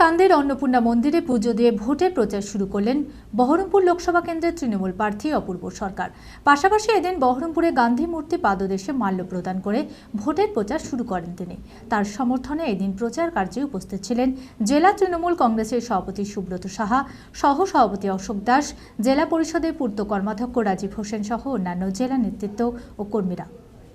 কান্দের অন্নপূর্ণা মন্দিরে পুজো দিয়ে ভোটের প্রচার শুরু করলেন বহরমপুর লোকসভা কেন্দ্রের তৃণমূল প্রার্থী অপূর্ব সরকার। পাশাপাশি এদিন বহরমপুরে গান্ধী মূর্তি পাদদেশে মাল্য প্রদান করে ভোটের প্রচার শুরু করেন তিনি। তার সমর্থনে এদিন প্রচার কার্যে উপস্থিত ছিলেন জেলা তৃণমূল কংগ্রেসের সভাপতি সুব্রত সাহা, সহ সভাপতি অশোক দাস, জেলা পরিষদের পূর্ত কর্মাধ্যক্ষ রাজীব হোসেন সহ অন্যান্য জেলা নেতৃত্ব ও কর্মীরা।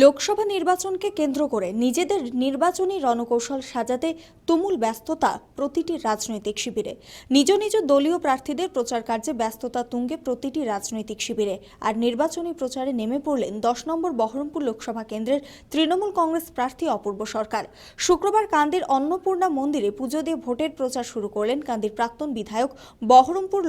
লোকসভা নির্বাচনকে কেন্দ্র করে নিজেদের নির্বাচনী রণকৌশল সাজাতে তুমুল ব্যস্ততা প্রতিটি রাজনৈতিক শিবিরে। নিজ নিজ দলীয় প্রার্থীদের প্রচার কার্যে ব্যস্ততা তুঙ্গে প্রতিটি রাজনৈতিক শিবিরে। আর নির্বাচনী প্রচারে নেমে পড়লেন দশ নম্বর বহরমপুর লোকসভা কেন্দ্রের তৃণমূল কংগ্রেস প্রার্থী অপূর্ব সরকার। শুক্রবার কান্দির অন্নপূর্ণা মন্দিরে পুজো দিয়ে ভোটের প্রচার শুরু করলেন কান্দির প্রাক্তন বিধায়ক বহরমপুর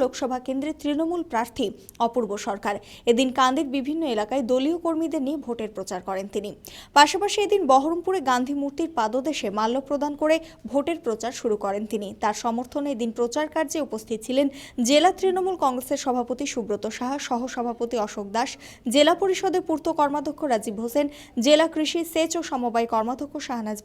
লোকসভা কেন্দ্রের তৃণমূল প্রার্থী অপূর্ব সরকার। এদিন কান্দির বিভিন্ন এলাকায় দলীয় কর্মীদের নিয়ে ভোটের প্রচার করেন। তিনি। পাশাপাশি এদিন বহরমপুরে গান্ধী মূর্তির পাদদেশে মাল্য প্রদান করে ভোটের প্রচার শুরু করেন তিনি। তার সমর্থনে এদিন প্রচার কার্যে উপস্থিত ছিলেন জেলা তৃণমূল কংগ্রেসের সভাপতি সুব্রত সাহা সহ সভাপতি অশোক দাস, জেলা পরিষদের পূর্ত কর্মাধ্যক্ষ রাজীব হোসেন, জেলা কৃষি সেচ ও সমবায় কর্মাধ্যক্ষ শাহনাজ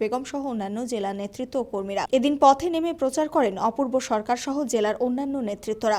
বেগম সহ অন্যান্য জেলা নেতৃত্ব ও কর্মীরা। এদিন পথে নেমে প্রচার করেন অপূর্ব সরকার সহ জেলার অন্যান্য নেতৃত্বরা।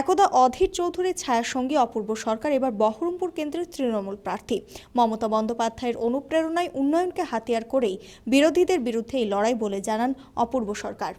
একদা অধীর চৌধুরীর ছায়ার সঙ্গে অপূর্ব সরকার এবার বহরমপুর কেন্দ্রের তৃণমূল প্রার্থী। মমতা বন্দ্যোপাধ্যায়ের অনুপ্রেরণায় উন্নয়নকে হাতিয়ার করেই বিরোধীদের বিরুদ্ধে এই লড়াই বলে জানান অপূর্ব সরকার।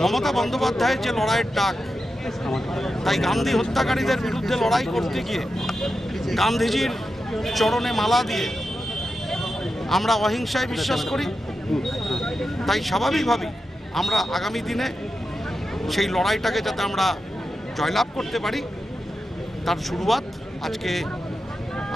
মমতা বন্দ্যোপাধ্যায়ের যে লড়াইয়ের ডাক, তাই গান্ধী হত্যাকারীদের বিরুদ্ধে লড়াই করতে গিয়ে গান্ধীজির চরণে মালা দিয়ে আমরা অহিংসায় বিশ্বাস করি। তাই স্বাভাবিকভাবেই আমরা আগামী দিনে সেই লড়াইটাকে যাতে আমরা জয়লাভ করতে পারি, তার শুরুয়াত আজকে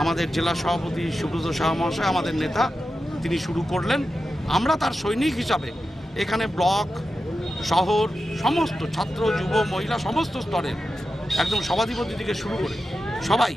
আমাদের জেলা সভাপতি সুব্রত শাহ মহাশয়, আমাদের নেতা, তিনি শুরু করলেন। আমরা তার সৈনিক হিসাবে এখানে ব্লক, শহর, সমস্ত ছাত্র, যুব, মহিলা, সমস্ত স্তরের একদম সভাধিপতি থেকে শুরু করে সবাই,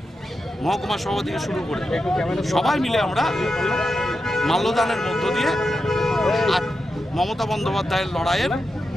মহকুমা সভা থেকে শুরু করে সবাই মিলে আমরা মাল্যদানের মধ্য দিয়ে আর মমতা বন্দ্যোপাধ্যায়ের লড়াইয়ের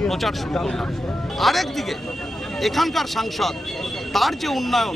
প্রচার শুরু করলাম। আরেক দিকে এখানকার সাংসদ, তার যে উন্নয়ন,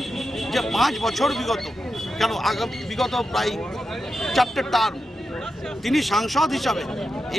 যে পাঁচ বছর বিগত কেন আগাম বিগত প্রায় চারটে টার্ম তিনি সাংসদ হিসাবে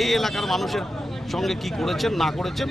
এই এলাকার মানুষের সঙ্গে কি করেছেন, না করেছেন,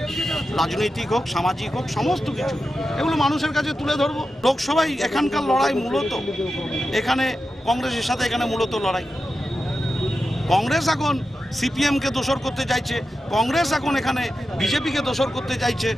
রাজনৈতিক হোক, সামাজিক হোক, সমস্ত কিছু এগুলো মানুষের কাছে তুলে ধরবো। লোকসভায় এখানকার লড়াই মূলত এখানে কংগ্রেসের সাথে এখানে মূলত লড়াই। কংগ্রেস এখন সিপিএমকে দোষর করতে চাইছে, কংগ্রেস এখন এখানে বিজেপিকে দোষর করতে চাইছে,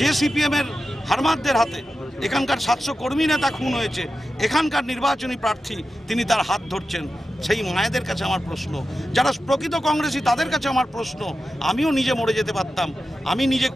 যে সিপিএমের হারমাদদের হাতে। এখানকার সাতশো কর্মী নেতা খুন হয়েছে। এখানকার নির্বাচনী প্রার্থী তিনি তার হাত ধরছেন। সেই মায়েদের কাছে আমার প্রশ্ন। যারা প্রকৃত কংগ্রেসী, তাদের কাছে আমার প্রশ্ন। আমিও নিজে মরে যেতে পারতাম। আমি নিজে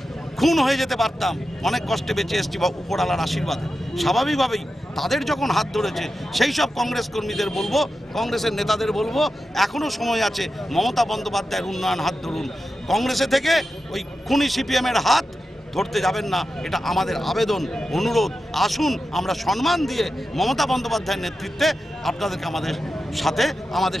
খুন হয়ে যেতে পারতাম। অনেক কষ্টে বেঁচে এসেছি বা উপরালার আশীর্বাদে। স্বাভাবিকভাবেই তাদের যখন হাত ধরেছে, সেই সব কংগ্রেস কর্মীদের বলব, কংগ্রেসের নেতাদের বলব এখনও সময় আছে মমতা বন্দ্যোপাধ্যায়ের উন্নয়ন হাত ধরুন। কংগ্রেসে থেকে ওই খুনি সিপিএমের হাত ধরতে যাবেন না। এটা আমাদের আবেদন, অনুরোধ। আসুন, আমরা সম্মান দিয়ে মমতা বন্দ্যোপাধ্যায়ের নেতৃত্বে আপনাদেরকে আমাদের সাথে আমাদের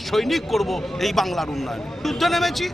সৈনিক করব এই বাংলার উন্নয়ন। যুদ্ধে নেমেছি।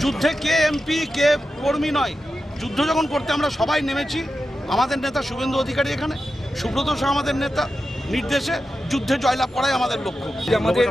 যুদ্ধে কে এমপি, কে কর্মী নয়। যুদ্ধ যখন করতে আমরা সবাই নেমেছি। আমাদের নেতা শুভেন্দু অধিকারী এখানে। সুব্রত শাহ আমাদের নেতা। নির্দেশে যুদ্ধে জয়লাভ করাই আমাদের লক্ষ্য। যে আমাদের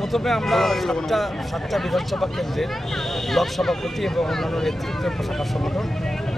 প্রথমে আমরা সাতটা সাতটা বিধানসভা কেন্দ্রের ব্লক সভাপতি এবং অন্যান্য নেতৃত্বের শাখা সংগঠন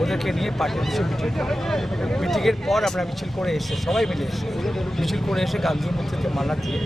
ওদেরকে নিয়ে পার্টি অফিসে মিটিং মিটিংয়ের পর আমরা মিছিল করে এসে সবাই মিলে এসে মিছিল করে এসে গান্ধী মূর্তিতে মালা দিয়ে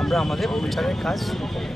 আমরা আমাদের প্রচারের কাজ শুরু করি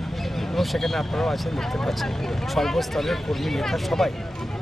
এবং সেখানে আপনারাও আছেন দেখতে পাচ্ছেন সর্বস্তরের কর্মী নেতা সবাই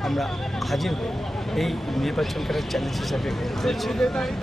আমরা হাজির হই এই নির্বাচনকে চ্যালেঞ্জ হিসাবে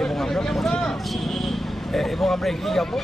এবং আমরা এবং আমরা এগিয়ে যাব।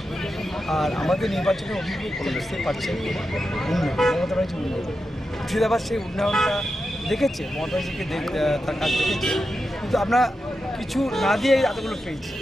আর আমাদের নির্বাচনে অভিযোগ করে বুঝতেই পারছেন উন্নয়ন, মমতা ব্যানার্জি উন্নয়ন। মুর্শিদাবাদ সেই উন্নয়নটা দেখেছে, মমতা ব্যানার্জিকে দেখ- তার কাজ দেখেছে। কিন্তু আমরা কিছু না দিয়ে এতগুলো পেয়েছি।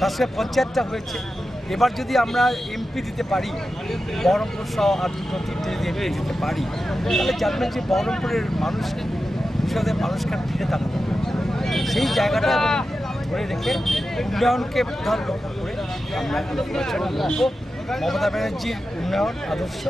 তার সঙ্গে পঞ্চায়েতটা হয়েছে। এবার যদি আমরা এমপি দিতে পারি, বহরমপুর সহ আর দুটো, তিনটে যদি এমপি দিতে পারি, তাহলে জানবেন যে বহরমপুরের মানুষ মুর্শিদাবাদের মানুষকে ফিরে তাকাতে। সেই জায়গাটা ধরে রেখে উন্নয়নকে প্রধান লক্ষ্য করে আমরা নির্বাচন করব। মমতা ব্যানার্জির উন্নয়ন আদর্শ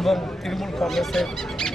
এবং তৃণমূল কংগ্রেসের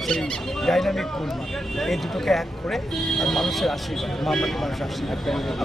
সেই ডাইনামিক কর্মী, এই দুটোকে এক করে আর মানুষের আশীর্বাদ মামলাকে মানুষের আশীর্বাদ।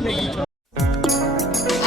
এগিয়ে চলব।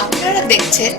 আপনারা দেখছেন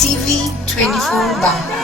TV twenty four Bangla.